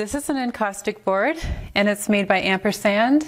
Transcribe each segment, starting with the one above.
This is an encaustic board and it's made by Ampersand.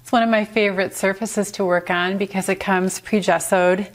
It's one of my favorite surfaces to work on because it comes pre-gessoed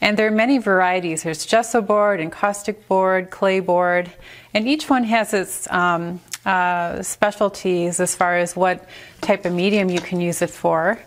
and there are many varieties. There's gesso board, encaustic board, clay board, and each one has its um, uh, specialties as far as what type of medium you can use it for.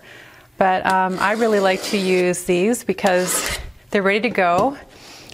But um, I really like to use these because they're ready to go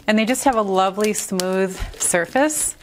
and they just have a lovely smooth surface.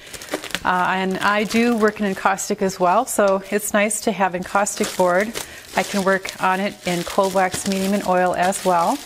Uh, and I do work in encaustic as well, so it's nice to have encaustic board. I can work on it in cold wax, medium, and oil as well.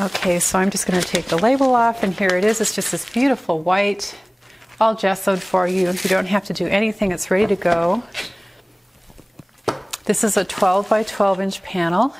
Okay, so I'm just going to take the label off, and here it is. It's just this beautiful white, all gessoed for you. You don't have to do anything, it's ready to go. This is a 12 by 12 inch panel.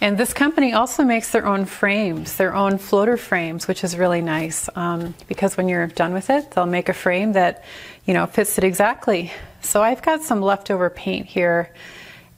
And this company also makes their own frames, their own floater frames, which is really nice um, because when you're done with it, they'll make a frame that, you know, fits it exactly. So I've got some leftover paint here,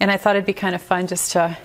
and I thought it'd be kind of fun just to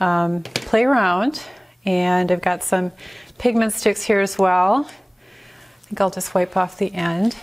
um, play around. And I've got some pigment sticks here as well. I think I'll just wipe off the end.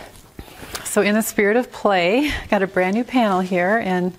So in the spirit of play, I got a brand new panel here, and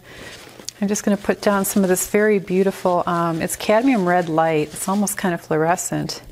I'm just going to put down some of this very beautiful, um, it's cadmium red light. It's almost kind of fluorescent.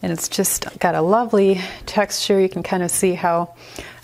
And it's just got a lovely texture. You can kind of see how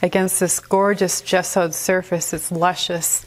against this gorgeous gessoed surface, it's luscious.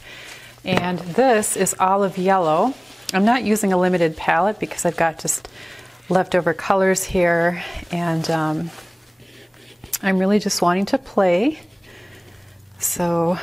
And this is olive yellow. I'm not using a limited palette because I've got just leftover colors here. And um, I'm really just wanting to play. So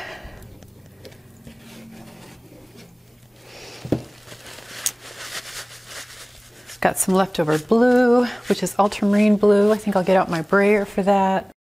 Got some leftover blue, which is ultramarine blue. I think I'll get out my brayer for that.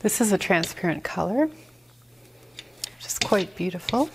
This is a transparent color, which is quite beautiful.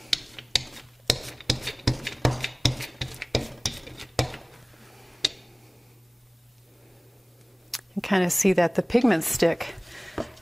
You kind of see that the pigment stick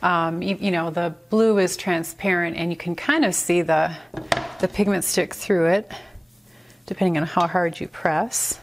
um, you, you, know, the blue is transparent and you can kind of see the, the pigment stick through it, depending on how hard you press.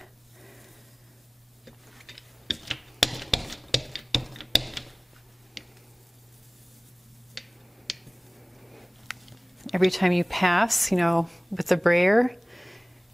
Every time you pass, you know, with the brayer,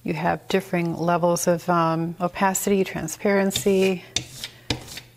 you have differing levels of um, opacity, transparency.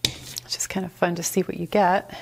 It's just kind of fun to see what you get.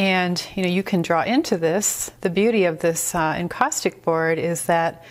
And you know, you can draw into this. The beauty of this uh, encaustic board is that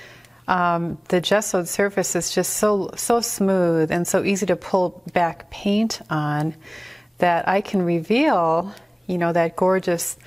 um, the gessoed surface is just so so smooth and so easy to pull back paint on that I can reveal, you know, that gorgeous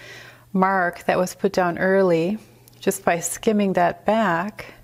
mark that was put down early just by skimming that back.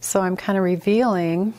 So I'm kind of revealing.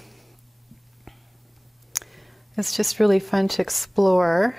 It's just really fun to explore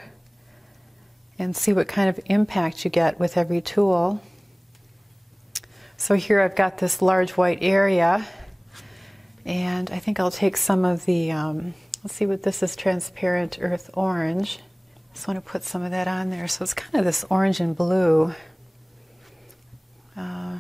and see what kind of impact you get with every tool. So here I've got this large white area and I think I'll take some of the, um, let's see what this is, transparent earth orange. I just want to put some of that on there. So it's kind of this orange and blue. Uh,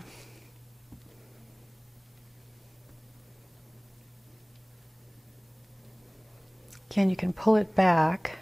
again, you can pull it back.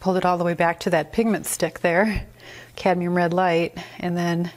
Pulled it all the way back to that pigment stick there, cadmium red light, and then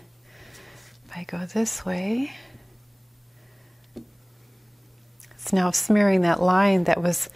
if I go this way, it's now smearing that line that was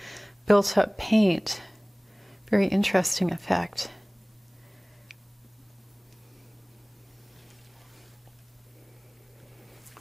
built up paint. Very interesting effect.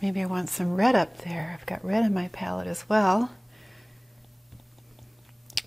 Maybe I want some red up there. I've got red in my palette as well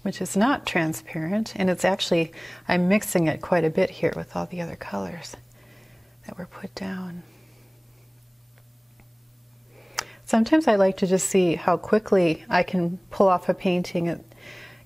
which is not transparent, and it's actually, I'm mixing it quite a bit here with all the other colors that were put down. Sometimes I like to just see how quickly I can pull off a painting.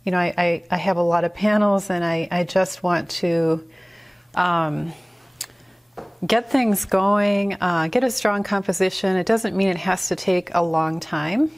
You know, I, I, I have a lot of panels and I, I just want to um, get things going, uh, get a strong composition. It doesn't mean it has to take a long time.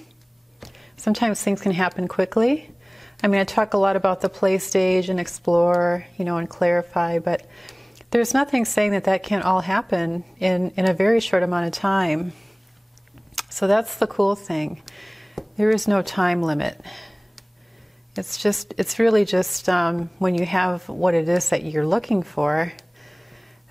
Sometimes things can happen quickly. I mean, I talk a lot about the play stage and explore, you know, and clarify, but there's nothing saying that that can't all happen in, in a very short amount of time. So that's the cool thing. There is no time limit. It's just, it's really just um, when you have what it is that you're looking for,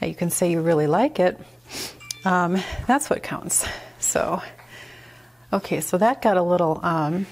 that you can say you really like it, um, that's what counts. So, okay, so that got a little, um,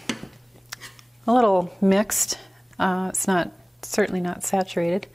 a little mixed. Uh, it's not, certainly not saturated.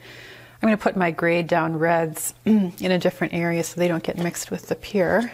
I'm going to put my grayed down reds in a different area so they don't get mixed with the pure.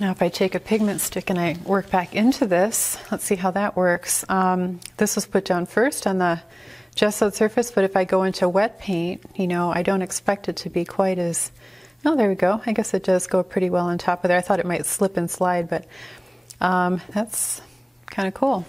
Now if I take a pigment stick and I work back into this, let's see how that works. Um, this was put down first on the gessoed surface, but if I go into wet paint, you know, I don't expect it to be quite as, oh, there we go. I guess it does go pretty well on top of there. I thought it might slip and slide, but um, that's kind of cool.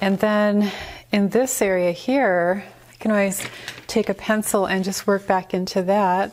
And then in this area here, I can always take a pencil and just work back into that.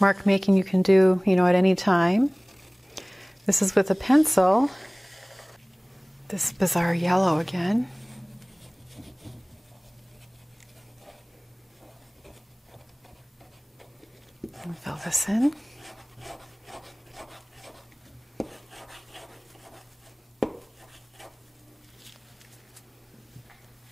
Mark making you can do, you know, at any time. This is with a pencil. This azo yellow again. Fill this in.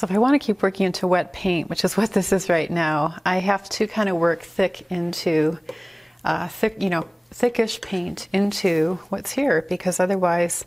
So if I want to keep working into wet paint, which is what this is right now, I have to kind of work thick into uh, thick, you know, thickish paint into what's here because otherwise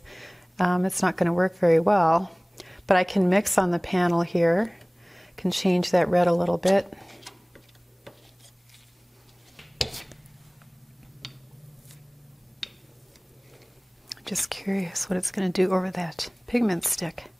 um, it's not going to work very well. But I can mix on the panel here, can change that red a little bit. Just curious what it's going to do over that pigment stick.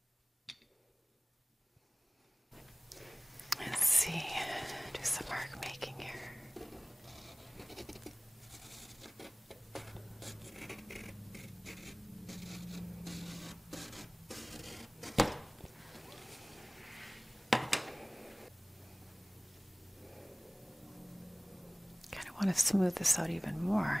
Want to smooth this out even more.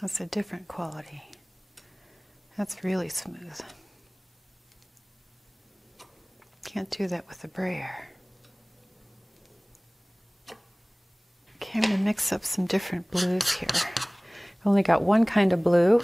That's a different quality. That's really smooth. Can't do that with a brayer. Okay, I'm going to mix up some different blues here. I've only got one kind of blue,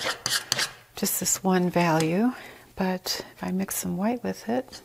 just this one value, but if I mix some white with it,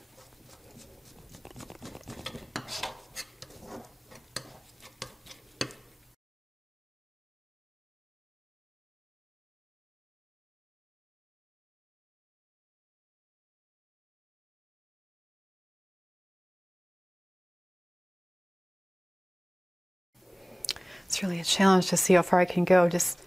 It's really a challenge to see how far I can go just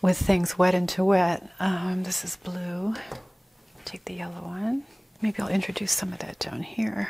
with things wet into wet. Um, this is blue. Take the yellow one. Maybe I'll introduce some of that down here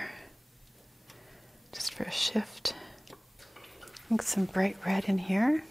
just for a shift. I think some bright red in here.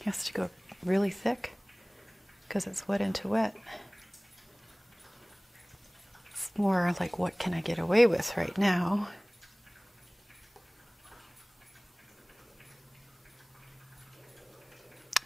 It has to go really thick because it's wet into wet. It's more like what can I get away with right now?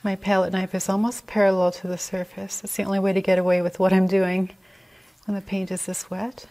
My palette knife is almost parallel to the surface. That's the only way to get away with what I'm doing when the paint is this wet.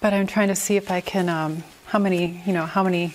But I'm trying to see if I can, um, how many, you know, how many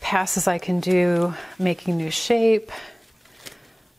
passes I can do making new shape,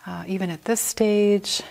uh, even at this stage.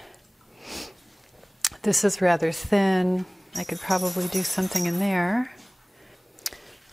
This is rather thin. I could probably do something in there.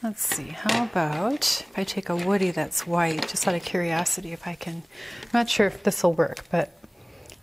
Let's see, how about if I take a woody that's white, just out of curiosity if I can, I'm not sure if this will work, but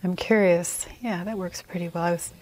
I'm curious. Yeah, that works pretty well. I was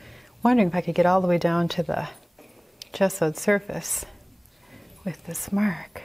wondering if I could get all the way down to the gessoed surface with this mark.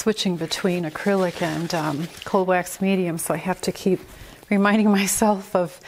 Switching between acrylic and um, cold wax medium, so I have to keep reminding myself of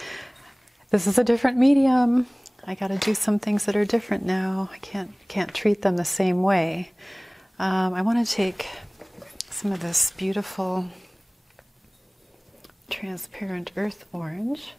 this is a different medium. I got to do some things that are different now. I can't can't treat them the same way. Um, I want to take some of this beautiful transparent earth orange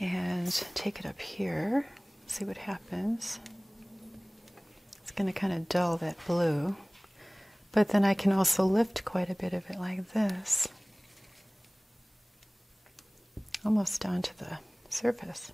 and take it up here. See what happens. It's going to kind of dull that blue. But then I can also lift quite a bit of it like this, almost down to the surface.